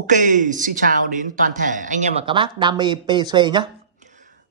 Ok, xin chào đến toàn thể anh em và các bác đam mê PSV nhé.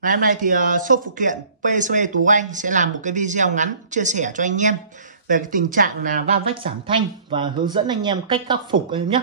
Ngày hôm nay thì ờ, uh, shop phụ kiện PSV Tú Anh sẽ làm một cái video ngắn chia sẻ cho anh em về cái tình trạng là va vách giảm thanh và hướng dẫn anh em cách khắc phục anh em nhé.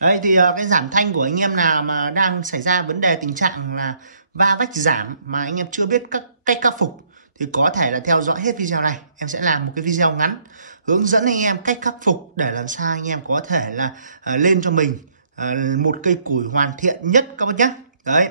Đấy thì uh, cái giảm thanh của anh em nào mà đang xảy ra vấn đề tình trạng là va vách giảm mà anh em chưa biết các cách khắc phục thì có thể là theo dõi hết video này. Em sẽ làm một cái video ngắn hướng dẫn anh em cách khắc phục để làm sao anh em có thể là uh, lên cho mình Ờ, một cây củi hoàn thiện nhất các bác nhé đấy.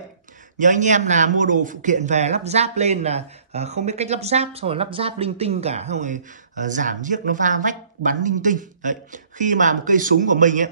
Nhớ anh em là mua đồ phụ kiện về lắp ráp lên là à, không biết cách lắp ráp xong rồi lắp ráp linh tinh cả xong rồi à, giảm chiếc nó pha vách bắn linh tinh. Đấy. Khi mà một cây súng của mình ấy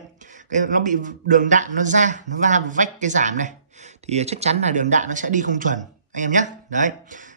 cái nó bị đường đạn nó ra nó va vào vách cái giảm này thì chắc chắn là đường đạn nó sẽ đi không chuẩn anh em nhé. Đấy.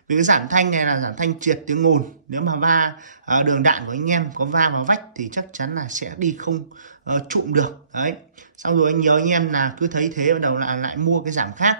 Vì cái giảm thanh này là giảm thanh triệt tiếng ồn. Nếu mà va à, đường đạn của anh em có va vào vách thì chắc chắn là sẽ đi không uh, trụm được. Đấy. Xong rồi anh nhớ anh em là cứ thấy thế bắt đầu là lại mua cái giảm khác.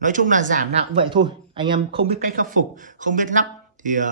Nói chung là giảm nào cũng vậy thôi. Anh em không biết cách khắc phục không biết lắp thì uh,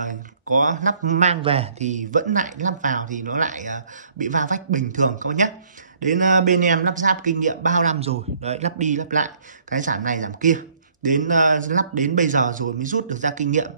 có lắp mang về thì vẫn lại lắp vào thì nó lại uh, bị va vách bình thường các bác nhé. Đến uh, bên em lắp ráp kinh nghiệm bao năm rồi. Đấy lắp đi lắp lại. Cái giảm này giảm kia đến uh, lắp đến bây giờ rồi mới rút được ra kinh nghiệm.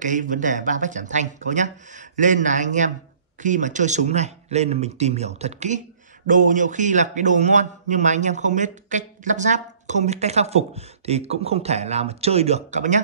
Cái vấn đề va vách giảm thanh có nhá. Lên là anh em khi mà chơi súng này lên là mình tìm hiểu thật kỹ. Đồ nhiều khi là cái đồ ngon nhưng mà anh em không biết cách lắp ráp không biết cách khắc phục thì cũng không thể nào mà chơi được các bác nhé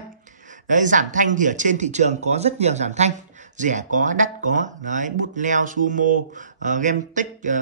đấy giảm thanh thì ở trên thị trường có rất nhiều giảm thanh. Rẻ có đắt có. Đấy bút leo sumo uh, game tech uh,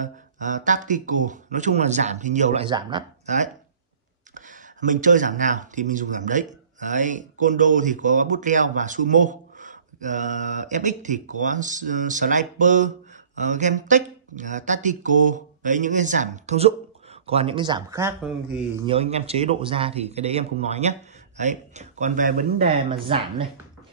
uh, tactical. Nói chung là giảm thì nhiều loại giảm lắm. Đấy mình chơi giảm nào thì mình dùng giảm đấy. Đấy condo thì có bút leo và sumo. Ờ, uh, fx thì có ờ, sniper ờ, uh, game tech uh, tactical đấy những cái giảm thông dụng. Còn những cái giảm khác thì nhớ anh em chế độ ra thì cái đấy em không nói nhé đấy còn về vấn đề mà giảm này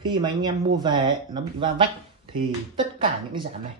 khi mà anh em mua về nó bị va vách thì tất cả những cái giảm này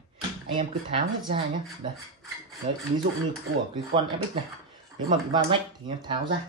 anh em cứ tháo hết ra nhé đây đấy ví dụ như của cái con fx này. Nếu mà bị va vách thì anh em tháo ra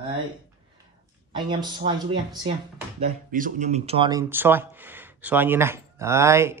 đấy. Anh em xoay giúp em, xem. Đây, ví dụ như mình cho lên xoay xoay như này. Đấy.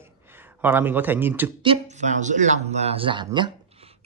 Hoặc là mình có thể nhìn trực tiếp vào giữa lòng và giảm nhé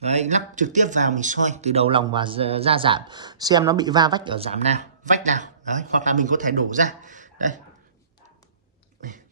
đấy, lắp trực tiếp vào mình xoay từ đầu lòng và ra giảm. Xem nó bị va vách ở giảm nào, vách nào. Đấy, hoặc là mình có thể đổ ra. Đây.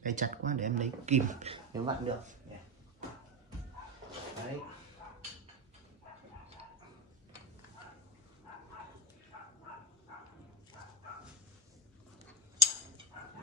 Đây chặt quá, để em lấy kìm. Nếu bạn được. Đấy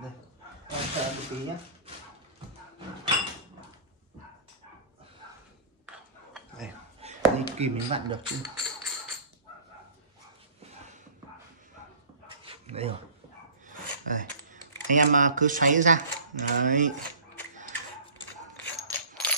đây chờ một tí nhé. Đây, đi kìm đến vặn được chứ. Đây rồi. Đây. anh em à, cứ xoáy ra. Đấy.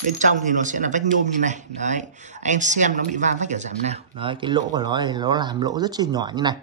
Bên trong thì nó sẽ là vách nhôm như này. Đấy, anh em xem nó bị va vách ở giảm nào. Đấy, cái lỗ của nó này, nó làm lỗ rất chi nhỏ như này.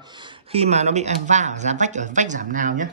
Khi mà nó bị em va ở giảm vách, ở vách giảm nào nhé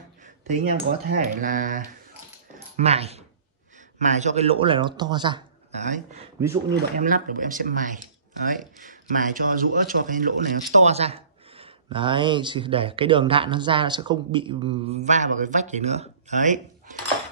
thì anh em có thể là mài. Mài cho cái lỗ này nó to ra. Đấy. Ví dụ như bọn em lắp thì bọn em sẽ mài. Đấy. Mài cho rũa cho cái lỗ này nó to ra. Đấy để cái đường đạn nó ra nó sẽ không bị va vào cái vách này nữa. Đấy.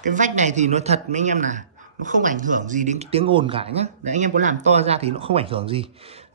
Cái vách này thì nó thật với anh em là nó không ảnh hưởng gì đến tiếng ồn cả nhá. Đấy, anh em có làm to ra thì nó không ảnh hưởng gì.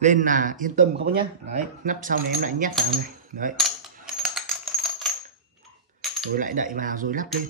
Nên là yên tâm các bác nhá. Đấy nắp sau này em lại nhét vào này. Đấy. Rồi lại đậy vào rồi lắp lên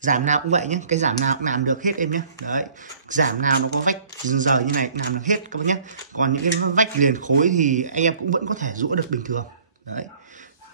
giảm nào cũng vậy nhé, cái giảm nào cũng làm được hết em nhé. Đấy, giảm nào nó có vách rời như này cũng làm được hết các bác nhé. Còn những cái vách liền khối thì anh em cũng vẫn có thể rũa được bình thường. Đấy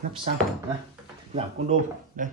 lắp xong, đây, giảm con đô. Đây,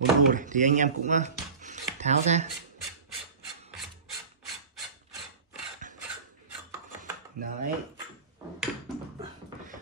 con đô này thì anh em cũng ờ, tháo ra. Đấy,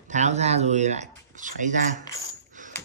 tháo ra rồi lại xoáy ra,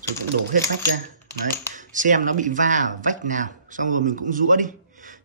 rồi cũng đổ hết vách ra đấy xem nó bị va ở vách nào xong rồi mình cũng rũa đi.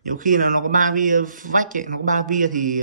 Nhiều khi là nó có ba via vách ấy, nó có ba via thì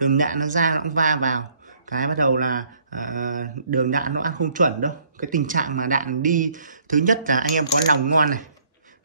đường đạn nó ra nó cũng va vào. Cái bắt đầu là uh, đường đạn nó ăn không chuẩn đâu. Cái tình trạng mà đạn đi thứ nhất là anh em có lòng ngon này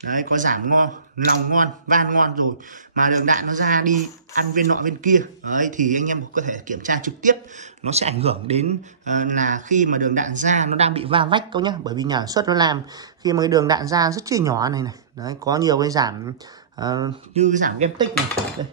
đấy có giảm ngon lòng ngon van ngon rồi. Mà đường đạn nó ra đi ăn viên nọ viên kia. Đấy thì anh em có thể kiểm tra trực tiếp. Nó sẽ ảnh hưởng đến uh, là khi mà đường đạn ra nó đang bị va vách các nhá. Bởi vì nhà xuất nó làm khi mà cái đường đạn ra rất chi nhỏ này này. Đấy có nhiều cái giảm uh, như cái giảm game tích này. Đây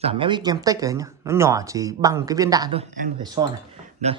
giảm FX game tích này nhá. Nó nhỏ chỉ bằng cái viên đạn thôi. Em phải so này. Đây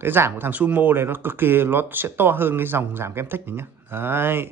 cái giảm của thằng sumo này nó cực kỳ nó sẽ to hơn cái dòng giảm game tích này nhá. Đấy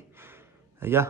thấy chưa?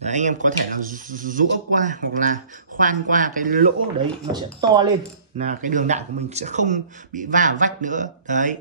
Đấy, anh em có thể là rũa qua hoặc là khoan qua cái lỗ đấy nó sẽ to lên là cái đường đạn của mình sẽ không bị va vách nữa. Đấy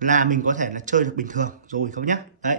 là mình có thể là chơi được bình thường rồi không nhá. Đấy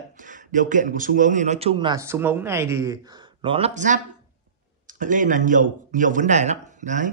điều kiện của súng ống thì nói chung là súng ống này thì nó lắp ráp lên là nhiều nhiều vấn đề lắm. Đấy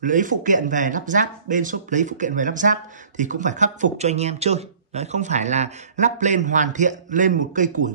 lấy phụ kiện về lắp ráp bên shop lấy phụ kiện về lắp ráp thì cũng phải khắc phục cho anh em chơi đấy, không phải là lắp lên hoàn thiện, lên một cây củi,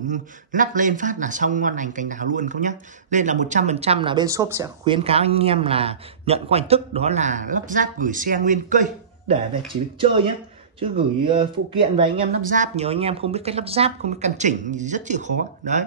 lắp lên phát là xong ngon lành cành đào luôn không nhá. Lên là 100% là bên shop sẽ khuyến cáo anh em là nhận qua hình thức, đó là lắp ráp gửi xe nguyên cây để về chỉ việc chơi nhé chứ gửi ờ, phụ kiện về anh em lắp ráp, nhiều anh em không biết cách lắp ráp, không biết căn chỉnh thì rất chịu khó, đấy.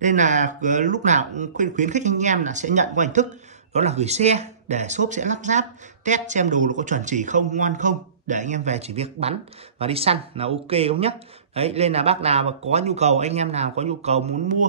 Nên là ờ, lúc nào cũng khuyến khuyến khích anh em là sẽ nhận qua hình thức, đó là gửi xe để shop sẽ lắp ráp, test xem đồ nó có chuẩn chỉ không, ngon không để anh em về chỉ việc bắn và đi săn là ok không nhá. Đấy nên là bác nào mà có nhu cầu anh em nào có nhu cầu muốn mua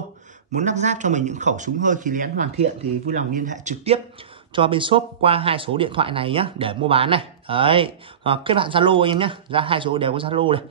muốn lắp ráp cho mình những khẩu súng hơi khí lén hoàn thiện thì vui lòng liên hệ trực tiếp cho bên shop qua hai số điện thoại này nhé để mua bán này. Đấy hoặc kết bạn zalo anh em nhé ra hai số đều có zalo này.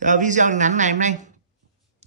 Thì, uh, video ngắn này hôm nay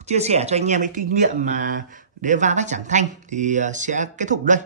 chia sẻ cho anh em cái kinh nghiệm mà để va vách giảm thanh thì ờ, sẽ kết thúc đây.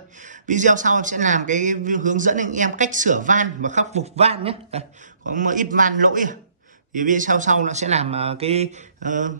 Video sau sẽ làm cái hướng dẫn anh em cách sửa van và khắc phục van nhé. Đây, có một ít van lỗi à. thì video sau sau nó sẽ làm ờ, cái uh,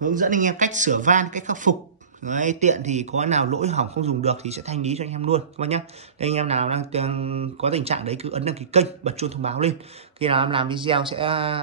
hướng dẫn anh em cách sửa van cách khắc phục. Đấy, tiện thì có nào lỗi hỏng không dùng được thì sẽ thanh lý cho anh em luôn các bạn nhé. Anh em nào đang có tình trạng đấy cứ ấn đăng ký kênh bật chuông thông báo lên. Khi nào em làm video sẽ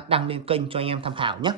đăng lên kênh cho anh em tham khảo nhé.